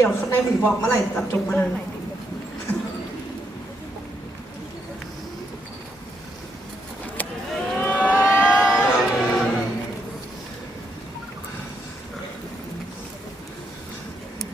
เดี๋ยวในหูบอกเมื่อไหร่จับจบมาเลย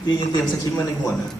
พี่เตรียมสคริปต์มาในหัวนะ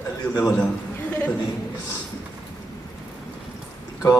แต่ลืมไปหมดแล้วตอนนี้ ก็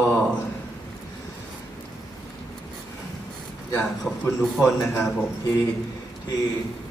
อยากขอบคุณทุกคนนะครับผมที่ ที่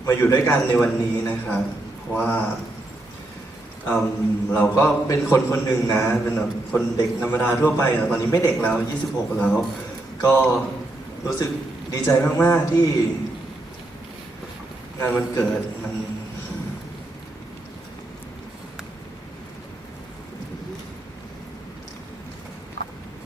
มาอยู่ด้วยกันในวันนี้นะครับเพราะว่าเราก็เป็นคนคนหนึ่งนะ เป็นแบบคนเด็กธรรมดาทั่วไปตอนนี้ไม่เด็กแล้ว 26 แล้ว ก็รู้สึกดีใจมาก ๆ ที่ งานวันเกิดมัน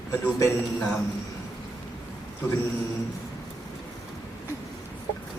มันดูเป็นดูเป็น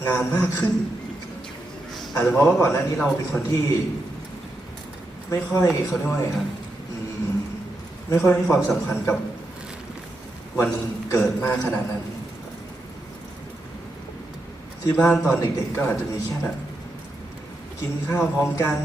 งานมากขึ้น อาจจะเพราะว่าก่อนหน้านี้เราเป็นคนที่ ไม่ค่อยเขาเรียกว่าไงครับอืม ไม่ค่อยให้ความสำคัญกับ วันเกิดมากขนาดนั้น ที่บ้านตอนเด็กๆก็อาจจะมีแค่แบบ กินข้าวพร้อมกัน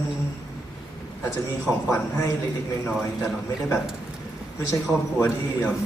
อาจจะมีของขวัญให้เล็กๆน้อยๆแต่เราไม่ได้แบบ ไม่ใช่ครอบครัวที่เอิ่ม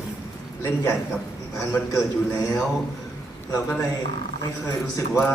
เล่นใหญ่กับงานวันเกิดอยู่แล้ว เราก็เลย ไม่เคยรู้สึกว่า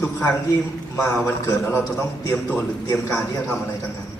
ทุกครั้งที่มาวันเกิดแล้วเราจะต้องเตรียมตัวหรือเตรียมการที่จะทำอะไรกันนั้น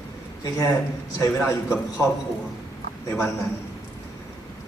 แค่แค่ใช้เวลาอยู่กับครอบครัวในวันนั้น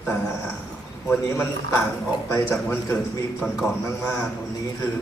แต่วันนี้มันต่างออกไปจากวันเกิดมีก่อนๆมากๆวันนี้คือ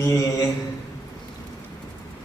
มี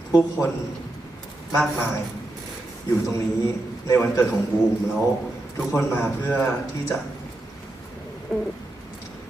ผู้คนมากมาย อยู่ตรงนี้ในวันเกิดของบูมแล้วทุกคนมาเพื่อที่จะ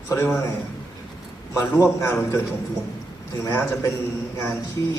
เขาเรียกว่าไง มาร่วมงานวันเกิดของบูมถึงแม้จะเป็นงานที่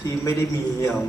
ที่ไม่ได้มีเอิ่ม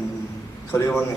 เขาเรียกว่าไง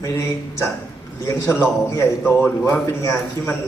ไม่ได้จัดเลี้ยงฉลองใหญ่โต หรือว่าเป็นงานที่มัน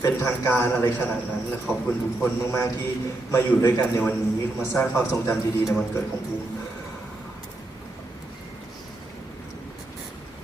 เป็นทางการอะไรขนาดนั้นและขอบคุณทุกคนมากๆที่มาอยู่ด้วยกันในวันนี้ มาสร้างความทรงจำดีๆในวันเกิดของบูม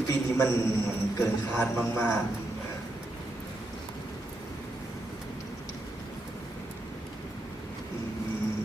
ปีนี้มันมันเกินคาดมากๆ อืม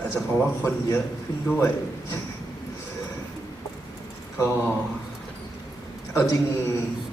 อา จจะเพราะว่าคนเยอะขึ้นด้วย ก็เอาจริง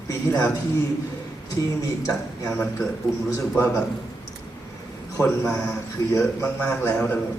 ปีที่แล้วที่ที่มีจัดงานวันเกิดปุ่มรู้สึกว่าแบบ คนมาคือเยอะมาก ๆแล้วแต่แบบ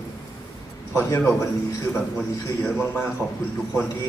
พอเทียบกับวันนี้คือแบบวันนี้คือเยอะมากๆขอบคุณทุกคนที่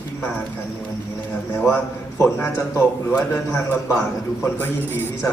ที่มากันในวันนี้นะครับ แม้ว่าฝนน่าจะตกหรือว่าเดินทางลำบากทุกคนก็ยินดีที่จะ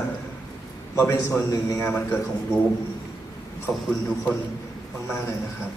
มาเป็นส่วนหนึ่งในงานวันเกิดของบูมขอบคุณทุกคน มาก ๆ เลยนะครับ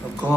แล้วก็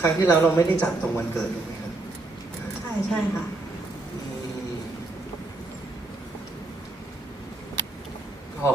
ครั้งที่แล้วเราไม่ได้จัดตรงวันเกิดถูกไหมครับใช่ใช่ค่ะ อืมก็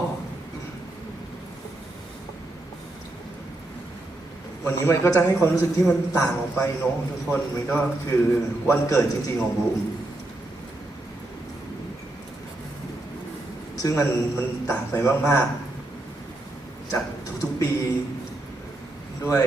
วันนี้มันก็จะให้ความรู้สึกที่มันต่างออกไปเนาะทุกคน มันก็คือวันเกิดจริง ๆ ของบูม ซึ่งมันมันต่างไปมาก ๆ จากทุกๆปีด้วย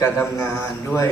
การทำงานด้วย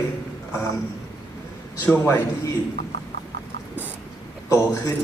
ช่วงวัยที่โตขึ้น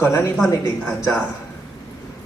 ก่อนหน้านี้ตอนเด็กๆอาจจะ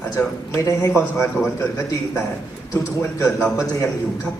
อาจจะไม่ได้ให้ความสำคัญกับวันเกิดก็จริงแต่ทุกๆวันเกิดเราก็จะยังอยู่ครับ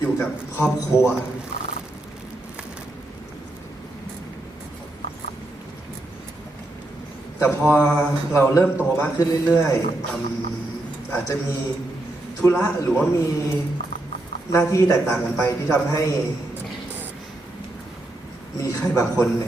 อยู่กับครอบครัว แต่พอเราเริ่มโตมากขึ้นเรื่อยๆออาจจะมีธุระหรือว่ามีหน้าที่แตกต่างกันไปที่ทำให้ มีใครบางคนใน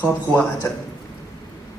ครอบครัวอาจจะ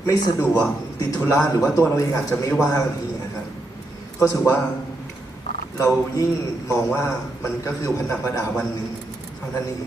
ไม่สะดวกติดธุระหรือว่าตัวเราเองอาจจะไม่ว่างทีะครับก็ถือว่า เรายิ่งมองว่ามันก็คือพันธประดาวันหนึ่งเท่านั้นเอง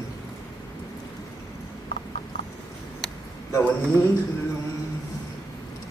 แต่วันนี้คือ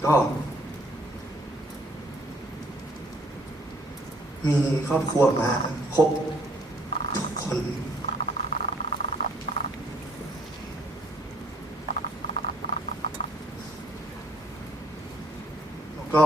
ก็มีครอบครัวมาครบทุกคน แล้วก็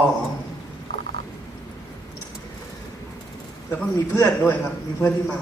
แล้วก็มีเพื่อนด้วยครับ มีเพื่อนที่มา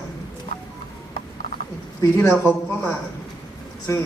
ปีที่แล้วเขาก็มา ซึ่ง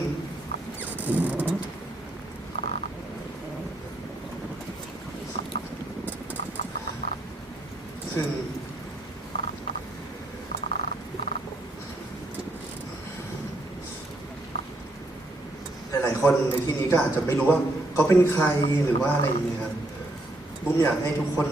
ซึ่งหลายๆคนในที่นี้ก็อาจจะไม่รู้ว่าเขาเป็นใครหรือว่าอะไรอย่างเงี้ยครับบุ้มอยากให้ทุกคน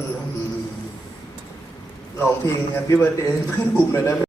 ร้องเพลง Happy Birthday ให้เพื่อนบุ๋มหน่อยได้ไหม